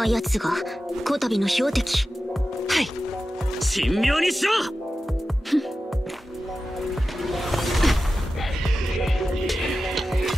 あやつがこたびの標的。はい。神妙にしろ。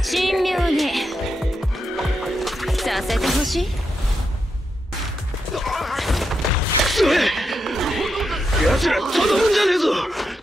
神妙にさせてほしい。奴らとどむんじゃねえぞ。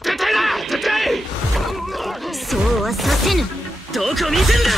撤退だ。撤退。そうはさせぬ。どこ見てんだ。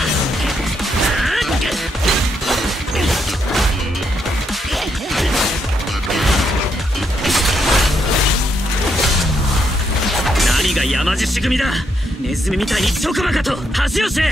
何が山獅子組だ。ネズミみたいにチョコバカと恥をせ。こ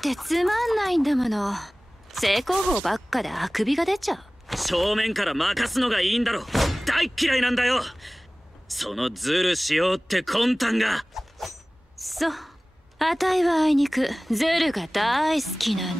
ってつまんないんだもの。正攻法ばっかであくびが出ちゃう。正面から任すのがいいんだろ大嫌いなんだよ。そのズルしようって魂胆が。そう。あたいはあいにく。ズルが大好きなの。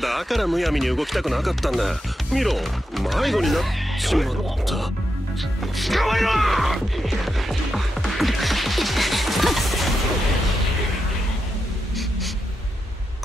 だからむやみに動きたくなかったんだ。見ろ。迷子になっちまった。捕まえろ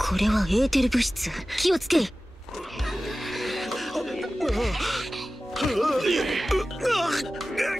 これはエーテル物質。気をつけ。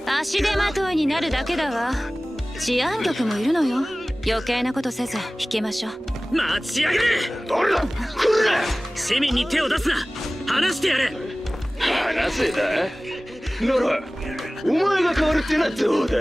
足手まといになるだけだわ。治安局もいるのよ。余計なことせず引きましょう。待ち上げれ誰だ来るな。市民に手を出すな。話してやれ話せだならお前が変わるってのはどうだ？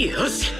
よし。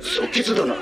即決だな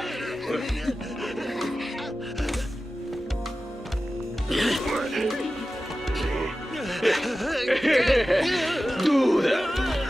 どうだ？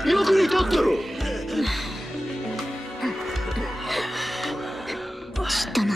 役に立ったろ知ったな。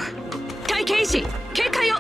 会計医師警戒を。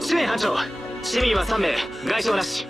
支援班長市民は3名外傷なし。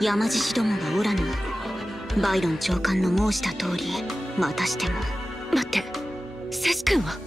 山獅子どもがおらぬ。バイロン長官の申した通りまたしても。待って。セス君は？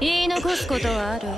言い残すことはある？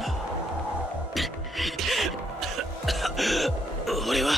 俺は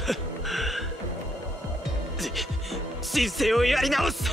人生をやり直す。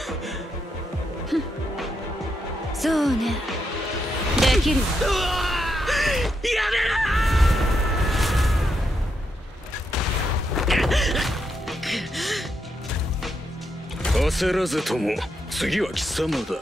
そうね。できる。わやめろ！焦らずとも次は貴様だ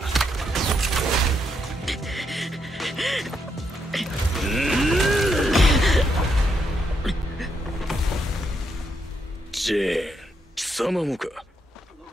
様もか。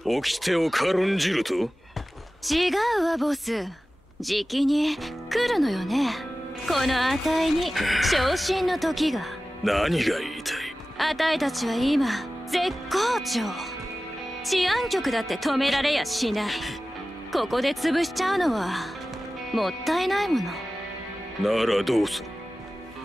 掟を軽んじると？違うわボス。じきに来るのよね。このあたいに昇進の時が。何が言いたい？あたいたちは今絶好調。治安局だって止められやしない。ここで潰しちゃうのはもったいないもの。ならどうする？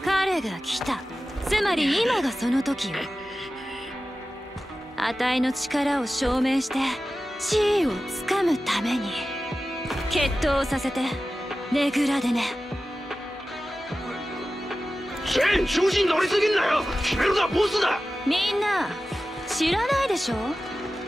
彼が来た。つまり今がその時よあたいの力を証明して地位をつかむために決闘させてねぐらでね。シェン調子に乗りすぎんなよ。決めるのはボスだ。みんな知らないでしょ？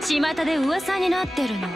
巷で噂になってるの。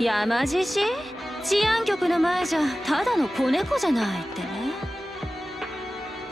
山獅子？治安局の前じゃただの子猫じゃないってね。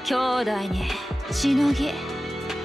兄弟にしのぎ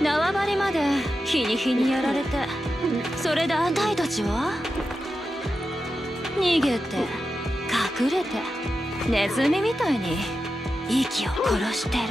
縄張りまで日に日にやられて。それであたいたちは？逃げて隠れてネズミみたいに息を殺してる。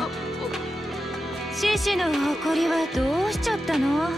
獅子の誇りはどうしちゃったの？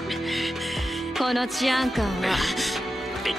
この治安官は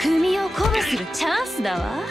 組を鼓舞するチャンスだわ。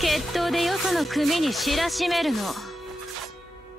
決闘でよその組に知らしめるの。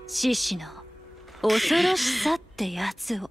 獅子の恐ろしさってやつを。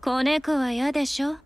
子猫は嫌でしょ？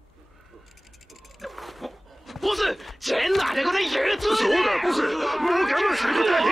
ボスチェンのあれこで憂鬱そうだボス。もう我慢することはね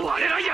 え我ら山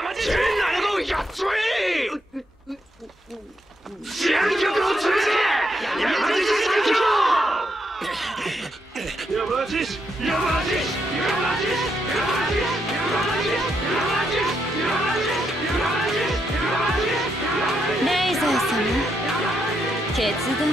地山地レイザー様決決断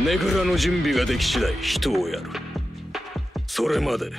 をねぐらの準備ができ次第人をやる。それまで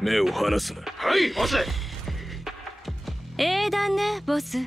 目を離すな。はいボス。英断ねボス。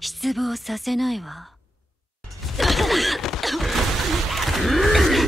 失望させないわ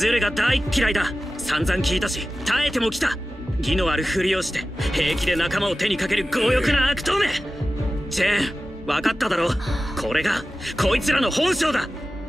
ズルが大っ嫌いだ。散々聞いたし耐えても来た。義のあるふりをして平気で仲間を手にかける強欲な悪党め。ジェーン分かっただろ？これがこいつらの本性だ。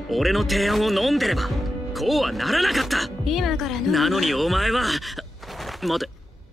俺の提案を飲んでればこうはならなかった。今から飲むなのにお前は待て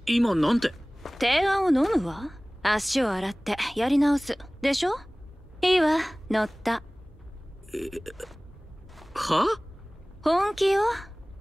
今なんて？提案を飲むわ？足を洗ってやり直す。でしょ？いいわ乗った。は？本気よ。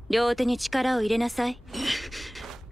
両手に力を入れなさい。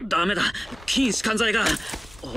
ダメだ。筋弛緩剤が。あ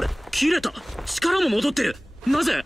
れ？切れた。力も戻ってる。なぜ？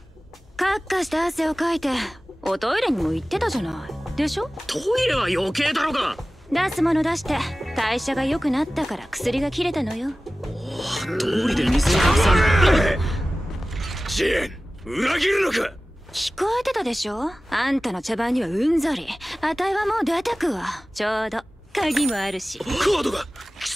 カッカして汗をかいておトイレにも行ってたじゃない。でしょ？トイレは余計だろが。出すもの出して代謝が良くなったから薬が切れたのよ。通りで水をたくさんジェーン裏切るのか？聞こえてたでしょ？あんたの茶番にはうんざり。あたいはもう出てくわちょうど。鍵もあるし。カードが貴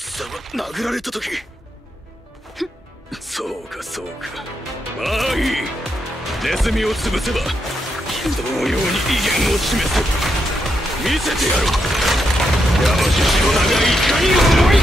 様殴られた時。そうかそうか。まあいい。ネズミを潰せば同様に威厳を示す。見せてやろう。山獅子の名がいかに重い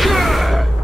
か。